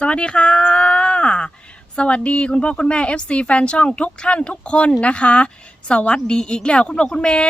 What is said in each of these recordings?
สวัสดีค่ะ สวัสดีคุณพ่อคุณแม่ FC แฟนช่องทุกท่านทุกคนนะคะ สวัสดีอีกแล้วคุณพ่อคุณแม่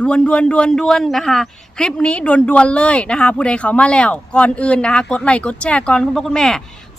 ดวนดวนดวนดวนนะคะ คลิปนี้ดวนดวนเลยนะคะ ผู้ใดเขามาแล้วก่อนอื่นนะคะ กดไลค์กดแชร์ก่อนคุณพ่อคุณแม่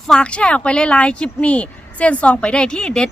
ฝากแชร์ออกไปหลายๆคลิปนี้เส้นซองไปได้ที่เด็ด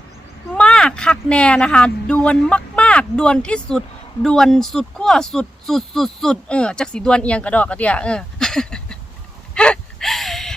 มากคักแน่นะคะดวนมาก ๆดวนที่สุดดวนสุดขั้วสุดสุดสุดสุดเออจักสีดวนเอียงกระดอกกระเดียเออ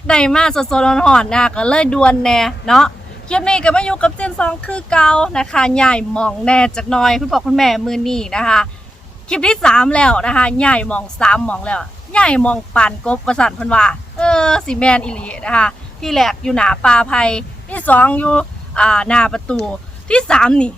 ได้มาสดๆร้อนๆนะก็เลยดวนแน่เนาะคลิปนี้ก็มาอยู่กับเจนซองคือเก่านะคะใหญ่หมองแน่จากน้อยคุณพ่อคุณแม่มือนี่นะคะคลิปที่สามแล้วนะคะใหญ่หมองสามหมองแล้วใหญ่หมองปานกบประสันพันว่าเออสีแมนอิลีนะคะที่แรกอยู่หนาปลาไพที่สองอยู่อ่าหน้าประตูที่สามนี่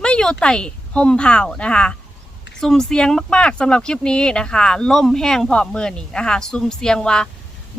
ไม่อยู่ไต่ห่มเผานะคะซุ่มเสียงมากๆสำหรับคลิปนี้นะคะล่มแห้งพร้อมมือนี่นะคะซุ่มเสียงว่า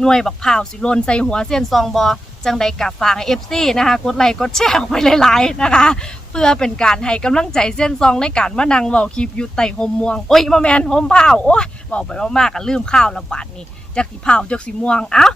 หน่วยบักเผาสิลนใส่หัวเส้นซองบอจังใดกับฝากเอฟซีนะคะกดไลค์กดแชร์ออกไปหลายๆนะคะ เพื่อเป็นการให้กำลังใจเส้นซองในการมานั่งเว้าคลิปอยู่ไต่หมม่วงโอ้ยมาแมนห่มเผาโอ้ยบอกไปมากๆก็ลืมข้าวละบาดนี่จากสีเผาจากสีม่วงเอ้า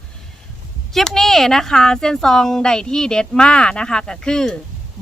คลิปนี้นะคะ เส้นซองใดที่เด็ดมานะคะก็คือ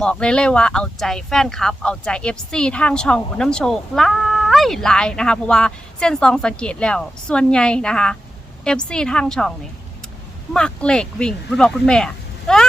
บอกได้เลยว่าเอาใจแฟนคลับ เอาใจ FC ทางช่องบุญน้ำโชคหลายหลายนะคะ เพราะว่าเส้นซองสังเกตแล้วส่วนใหญ่นะคะ FC ทางช่องนี่มักเลขวิ่งคุณบอกคุณแม่อ่า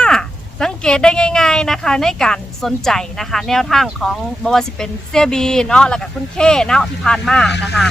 สังเกตได้ง่าย ๆนะคะ ในการสนใจนะคะ แนวทางของบว่าสิเป็นเซบีเนาะแล้วก็คุณเคเนาะที่ผ่านมานะคะ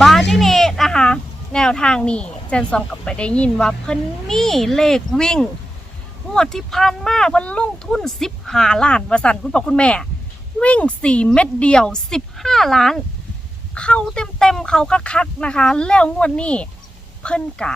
บาร์ที่นี้นะคะ แนวทางนี้เจนซองกลับไปได้ยินว่าเพิ่นมีเลขวิ่งงวดที่ผ่านมาเพิ่นลงทุน15ล้านวาสันคุณพ่อคุณแม่ วิ่ง4เม็ดเดียว15ล้าน เข้าเต็มๆ เขาคักๆนะคะ แล้วงวดนี้ เพิ่นกะ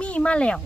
มีมาแล้ว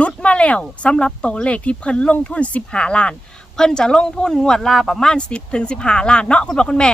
ลุดมาแล้วสำหรับตัวเลขที่เพิ่นลงทุน 15 ล้าน เพิ่นจะลงทุนงวดละประมาณ 10ถึง15 ล้านเนาะคุณพ่อคุณแม่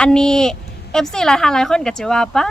อันนี้ FC หลายท่านหลายคนก็จะว่าป้า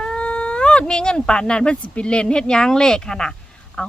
ดมีเงินป่านนั้นเพิ่นสิไปเล่นเฮ็ดหยังเลขค่ะนะเอ้า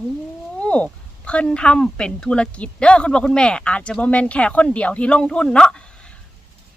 เพิ่นทำเป็นธุรกิจเด้อคุณพ่อคุณแม่ อาจจะบ่แม่นแค่คนเดียวที่ลงทุนเนาะ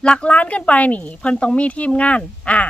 หลักล้านขึ้นไปนี่ เพิ่นต้องมีทีมงาน อ่า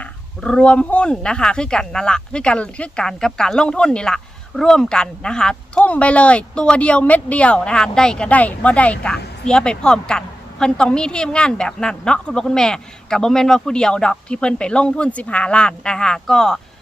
รวมหุ้นนะคะคือกันนั่นละคือกันคือกันกับการลงทุนนี่ละร่วมกันนะคะ ทุ่มไปเลยตัวเดียวเม็ดเดียวนะคะได้ก็ได้บ่ได้ก็เสียไปพร้อมกันเพิ่นต้องมีทีมงานแบบนั้นเนาะคุณพ่อคุณแม่กับบ่แม่นว่าผู้เดียวดอกที่เพิ่นไปลงทุน15ล้านนะคะก็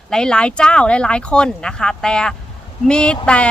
หลายๆเจ้าหลายๆคนนะคะ แต่มีแต่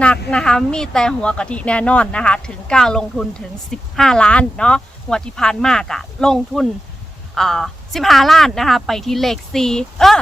หนักๆนะคะ มีแต่หัวกะทิแน่นอนนะคะ ถึงกล้าลงทุนถึง 15 ล้านเนาะงวดที่ผ่านมากอะลงทุนอ่า 15 ล้านนะคะ ไปที่เลข 4 เออ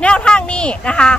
แนวทางนี้นะคะ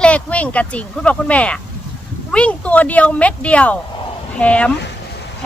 เลขวิ่งกระจริงคุณบอกคุณแม่ วิ่งตัวเดียวเม็ดเดียว แถม แถ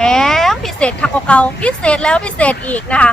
มพิเศษคักกว่าเก่าพิเศษแล้วพิเศษอีกนะคะ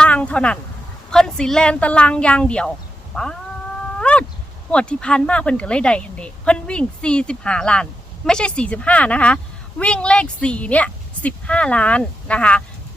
ลางเท่านั้น เพิ่นสีแลนตารางยางเดียวป๊าดหวดที่พันมากเพิ่นก็เลยได้เห็นเดเพิ่นวิ่ง 45 ล้าน ไม่ใช่ 45 นะคะ วิ่งเลข 4 เนี่ย 15 ล้านนะคะ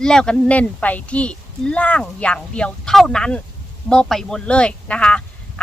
แล้วก็เน้นไปที่ล่างอย่างเดียวเท่านั้นบ่ไปบนเลยนะคะ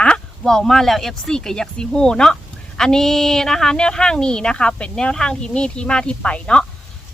อะว้ามาแล้ว FC ก็อยากสิฮู้เนาะอันนี้นะคะแนวทางนี้นะคะเป็นแนวทางที่มีที่มาที่ไปเนาะ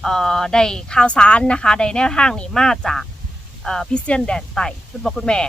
เอ่อได้ข่าวสารนะคะได้แนวทางนี้มาจากเอ่อพี่เซียนแดนไต่คุณพ่อคุณแม่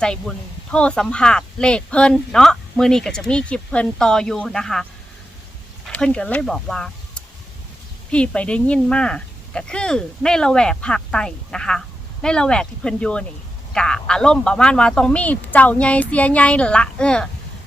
ใจบุญโทรสัมภาษณ์เลขเพิ่นเนาะมือนี้ก็จะมีคลิปเพิ่นต่ออยู่นะคะ เพิ่นก็เลยบอกว่า พี่ไปได้ยินมาก็คือในละแวกภาคใต้นะคะ ในละแวกที่เพิ่นอยู่นี่กะอารมณ์ประมาณว่าต้องมีเจ้าใหญ่เสียใหญ่ละเออ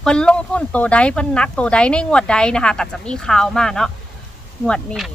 เพิ่นลงทุนตัวใดเพิ่นนักตัวใดในงวดใดนะคะก็จะมีข่าวมาเนาะงวดนี้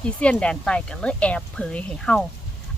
ที่เซียนแดนใต้กันเลยแอบเผยให้เฮา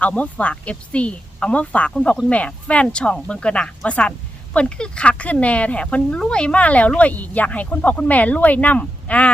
เอามาฝาก FC เอามาฝากคุณพ่อคุณแม่แฟนช่องเบิ่งกันนะว่าซั่นเพิ่นคือคักขึ้นแน่แถเพิ่นรวยมาแล้วรวยอีกอยากให้คุณพ่อคุณแม่รวยนํอ่า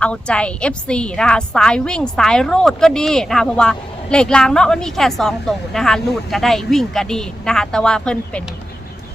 เอาใจ FC นะคะสายวิ่งสายรูดก็ดีนะคะเพราะว่า เหล็กรางเนาะมันมีแค่2ตัวนะคะรูดก็ได้วิ่งก็ดีนะคะ แต่ว่าเพิ่นเป็น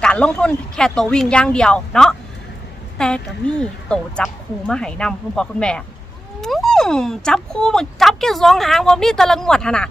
การลงทุนแค่ตัววิ่งอย่างเดียวเนาะแต่ก็มีโตจับคูมาให้นำคุณพ่อคุณแม่จับคู่จับแค่สองหางผมนี่ต่ละงวดหนนะ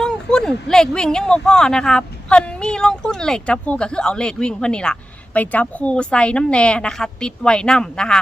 ลงทุนเหล็กวิ่งยังบ่พอนะคะเพิ่นมีลงทุนเหล็กจับคู่ก็คือเอาเหล็กวิ่งเพิ่นนี่ล่ะไปจับคู่ใส่น้ำแน่นะคะ ติดไว้น้ำนะคะ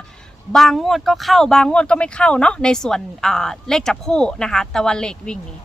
บางงวดก็เข้าบางงวดก็ไม่เข้าเนาะในส่วนอ่าเลขจับคู่นะคะ แต่ว่าเลขวิ่งนี้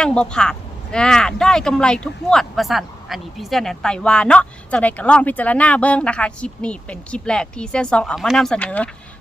ยังบ่ผ่านอ่าได้กำไรทุกงวดว่าสั่นอันนี้พี่เส้นแหนไตวาเนาะจากได้ก็ลองพิจารณาเบิ่งนะคะคลิปนี้เป็นคลิปแรกที่เส้นซองเอามานำเสนอ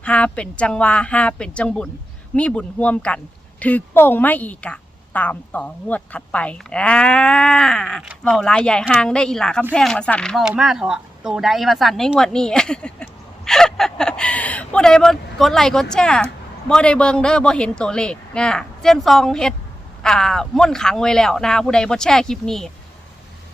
หาเป็นจังวาหาเป็นจังบุญ มีบุญร่วมกัน ถือโป่งไม่อีกอะตามต่องวดถัดไปอ่าเบาลายใหญ่ห่างได้อีหลาคำแพงมาสั่นเบามาเถอะโตได้มาสั่นในงวดนี้ผู้ใดบ่กดไลค์กดแชร์บ่ได้เบิงเด้อบ่เห็นตัวเลขนะเจนซองเฮ็ด อ่าม่นขังไว้แล้วนะคะผู้ใดบ่แชร์คลิปนี้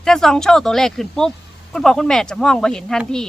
เจนซองโชว์ตัวเลขขึ้นปุ๊บ คุณพ่อคุณแม่จะมองบ่เห็นทันที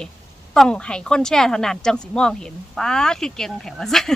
ต้องให้คนแชร์เท่านั้นจังสิมองเห็นป้าคือเก่งแถวว่าซั่น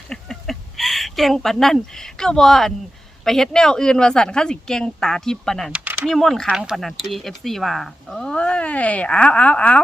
เก่งปานนั้นคือบ่อันไปเฮ็ดแนวอื่นว่าซั่นคันสิเก่งตาทิพย์ปานนั้นมีม่นขังปานนั้นติ FC ว่าโอ้ยเอาเอาเอา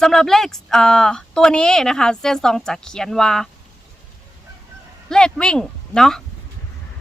สำหรับเลขเอ่อตัวนี้นะคะเส้นซองจะเขียนว่า เลขวิ่งเนาะ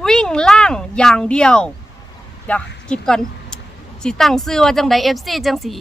วิ่งล่างอย่างเดียว เดี๋ยวคิดก่อนสิตั้งซื้อว่าจังใด FC จังสี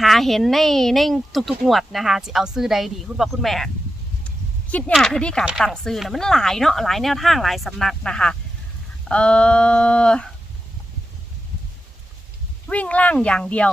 หาเห็นในในทุกๆงวดนะคะสิเอาซื้อใดดีคุณพ่อคุณแม่ คิดยากคือที่การตั้งซื้อนะมันหลายเนาะหลายแนวทางหลายสำนักนะคะเออวิ่งล่างอย่างเดียว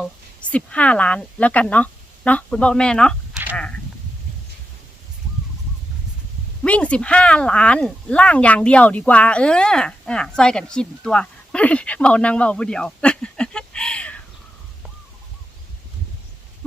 15 ล้านแล้วกันเนาะเนาะคุณพ่อคุณแม่เนาะอ่า วิ่ง 15 ล้านล่างอย่างเดียวดีกว่า เอออะซอยกันคิดตัวเบานางเบาผู้เดียว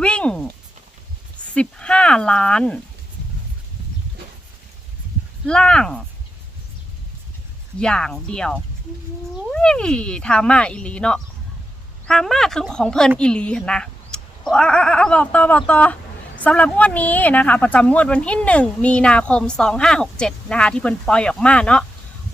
วิ่ง 15 ล้าน ล่าง อย่างเดียวยทามาอิลีเนาะทามาคือของเพลินอิลีเห็นนะอาเอาเอาเอาบอกต่อบอกต่อ สำหรับงวดนี้นะคะ ประจำงวดวันที่ 1 มีนาคม 2567 นะคะ ที่เพิ่นปล่อยออกมาเนาะ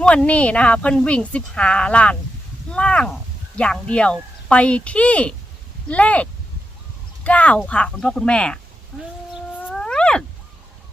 งวดนี้นะคะ เพิ่นวิ่ง15ล้านล่างอย่างเดียวไปที่เลข 9 ค่ะ คุณพ่อคุณแม่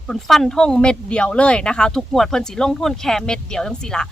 เพิ่นฟันท่งเม็ดเดียวเลยนะคะ ทุกงวดเพิ่นสิลงทุนแค่เม็ดเดียวจังสิละ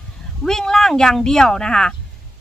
วิ่งล่างอย่างเดียวนะคะ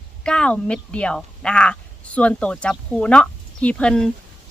9 เม็ดเดียวนะคะ ส่วนโตวจับคูเนาะที่เพิ่น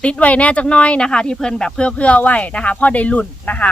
ติดไว้แน่จักน้อยนะคะ ที่เพิ่นแบบเพื่อเพื่อๆไว้นะคะพ่อได้ลุ่นนะคะ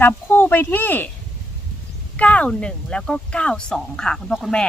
จับคู่ไปที่ 91 แล้วก็ 92 ค่ะคุณพ่อคุณแม่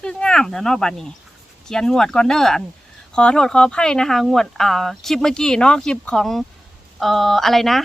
คืองามนะเนาะบัดนี้เขียนงวดก่อนเด้ออันขอโทษขออภัยนะคะ งวดอ่าคลิปเมื่อกี้เนาะคลิปของเอ่ออะไรนะ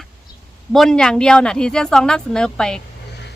บนอย่างเดียวน่ะที่เซียนซองนำเสนอไป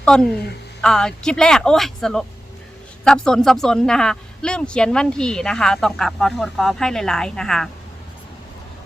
ต้นอ่าคลิปแรก โอ้ยสลบ สับสนสับสนนะคะลืมเขียนวันที่นะคะต้องกลับขอโทษขออภัยหลายๆนะคะ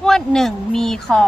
งวดหนึ่งมีคอ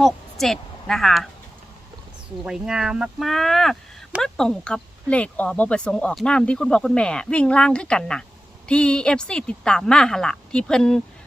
หกเจ็ดนะคะสวยงามมากๆ มาตรงกับเลขออกบประสงค์ออกน้ำที่คุณพ่อคุณแม่ วิ่งล่างคือกันนะที่เอฟซีติดตามมาหละที่เพิ่น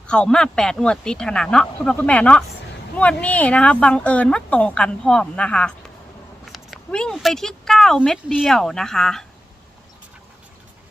เขามาแปดงวดติดขนาดเนาะคุณพ่อคุณแม่เนาะงวดนี้นะคะบังเอิญมาตรงกันพร้อมนะคะ วิ่งไปที่เก้าเม็ดเดียวนะคะ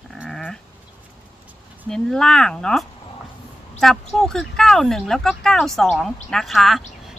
อ่า เน้นล่างเนาะจับคู่คือ 91 แล้วก็ 92 นะคะ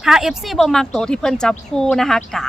ถ้า FC บมักโตที่เพิ่นจับคู่นะคะกะ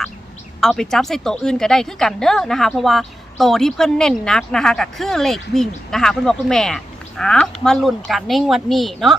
เอาไปจับใส่โตอื่นก็ได้คือกันเด้อนะคะ เพราะว่าโตที่เพิ่นเน้นนักนะคะก็คือเลขวิ่งนะคะคุณบอกคุณแม่อ้าวมาลุ้นกันในงวดนี้เนาะ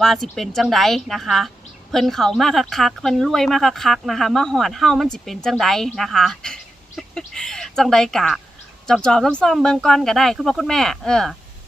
ว่าสิเป็นจังใดนะคะ เพิ่นเขามากคักเพิ่นรวยมากคักนะคะมาหอดเฮ้ามันสิเป็นจังใดนะคะ จังใดกะจอบจอบๆซ่อมๆเบิ่งก่อนก็ได้คุณพ่อคุณแม่ เออ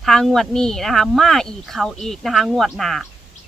ทางงวดนี้นะคะมาอีกเขาอีกนะคะงวดหนา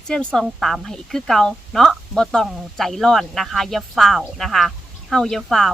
เส้นซองตามให้อีกคือเกาเนาะบ่ต้องใจร้อนนะคะอย่าฝ้าวนะคะเฮาอย่าฝ้าว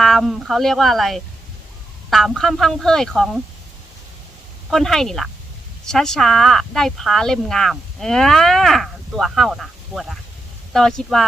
ตามเขาเรียกว่าอะไร ตามคำพังเพยของคนไทยนี่ล่ะช้าๆ ได้พาเล่มงามอ่าตัวเฮานะปวดอะแต่ว่าคิดว่า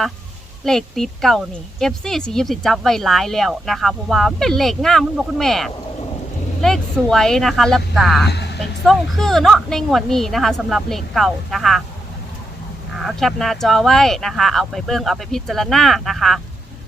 เลขติดเก่านี่ FC สิหยิบสิจับไว้หลายแล้วนะคะ เพราะว่าเป็นเลขงามคุณพ่อคุณแม่ สวยนะคะแล้วก็เป็นทรงคือเนาะในงวดนี้นะคะสำหรับเลขเก่านะคะเอาแคปหน้าจอไว้นะคะ เอาไปเบิ่งเอาไปพิจารณานะคะ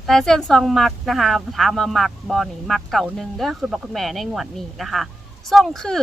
แต่เส้นซองมักนะคะถามมามักบอนี่มักเก่าหนึ่งเด้อคุณบอกคุณแม่ในงวดนี้นะคะทรงคือ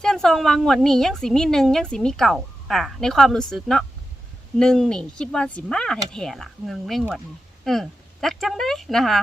เส้นซองวางงวดนี้ยังสีมีหนึ่งยังสีมีเก่าอะในความรู้สึกเนาะหนึ่งนี่คิดว่าสิมาแท้ๆล่ะหนึ่งในงวดนี้เออจักจังได้นะคะ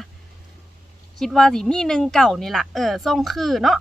คิดว่าสิมีหนึ่งเก่านี่แหละเออทรงคือเนาะ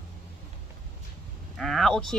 อ่าโอเค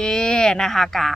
นะคะกะ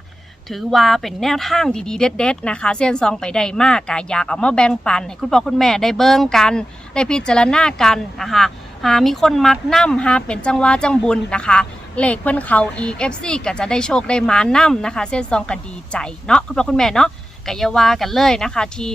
ถือว่าเป็นแนวทางดีๆ เด็ดๆนะคะ เส้นซองไปได้มากกะอยากเอามาแบ่งปัน ให้คุณพ่อคุณแม่ได้เบิ่งกัน ได้พิจารณากันนะคะหามีคนมักนํหาเป็นจังหวะจังบุญนะคะ เลขเพิ่นเขาอีก FC ก็จะได้โชคได้มานํนะคะ เส้นซองก็ดีใจเนาะคุณพ่อคุณแม่เนาะก็อย่าว่ากันเลยนะคะ ที่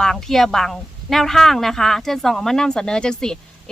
บางเทียบางแนวทางนะคะเช่นซองออกมานำเสนอจังสิ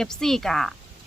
FC กะ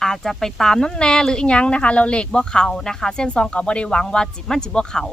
อาจจะไปตามน้ำแน่หรืออีหยังนะคะ เราเลขบ่เขานะคะ เส้นซองก็บ่ได้หวังว่าจิตมันจิบ่เขา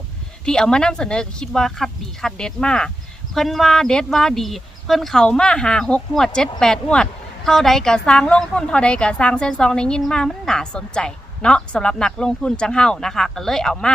ที่เอามานำเสนอคิดว่าคัดดีคัดเด็ดมากเพิ่นว่าเด็ดว่าดี เพิ่นเขามาหาหกงวดเจ็ดแปดงวด เท่าใดก็สร้างลงทุนเท่าใดก็สร้างเส้นซองในยินมามันหนาสนใจเนาะสำหรับนักลงทุนจังเฮานะคะ ก็เลยเอามา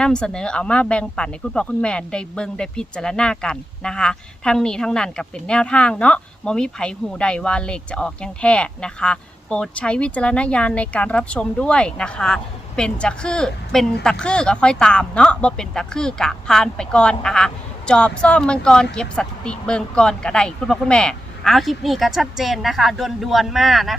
นำเสนอเอามาแบ่งปันให้คุณพ่อคุณแม่ได้เบิงได้พิจารณากันนะคะ ทั้งนี้ทั้งนั้นก็เป็นแนวทางเนาะบ่มีไผหูใดว่าเลขจะออกย่างแท้นะคะ โปรดใช้วิจารณญาณในการรับชมด้วยนะคะ เป็นจะคือเป็นตะคือก็ค่อยตามเนาะบ่เป็นตะคือกะผ่านไปก่อนนะคะ จอบซ่อมเมืองกรเก็บสถิติเบิงกรก็ได้คุณพ่อคุณแม่เอาคลิปนี้ก็ชัดเจนนะคะดวนดวนมากนะ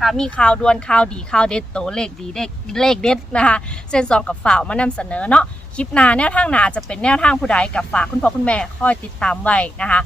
คะ มีข่าวดวนข่าวดีข่าวเด็ดโตเลขดีเด็กเลขเด็ดนะคะ เส้นซองกับฝ่าวมานำเสนอเนาะคลิปหน้าแนวทางหนาจะเป็นแนวทางผู้ใดกับฝากคุณพ่อคุณแม่คอยติดตามไว้นะคะ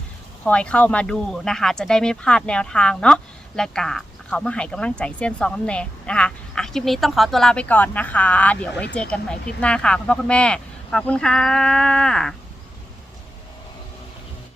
คอยเข้ามาดูนะคะ จะได้ไม่พลาดแนวทางเนาะและกะ เขามาให้กำลังใจเส้นซองน้ำแน่นะคะอะคลิปนี้ต้องขอตัวลาไปก่อนนะคะ เดี๋ยวไว้เจอกันใหม่คลิปหน้าค่ะคุณพ่อคุณแม่ขอบคุณค่ะ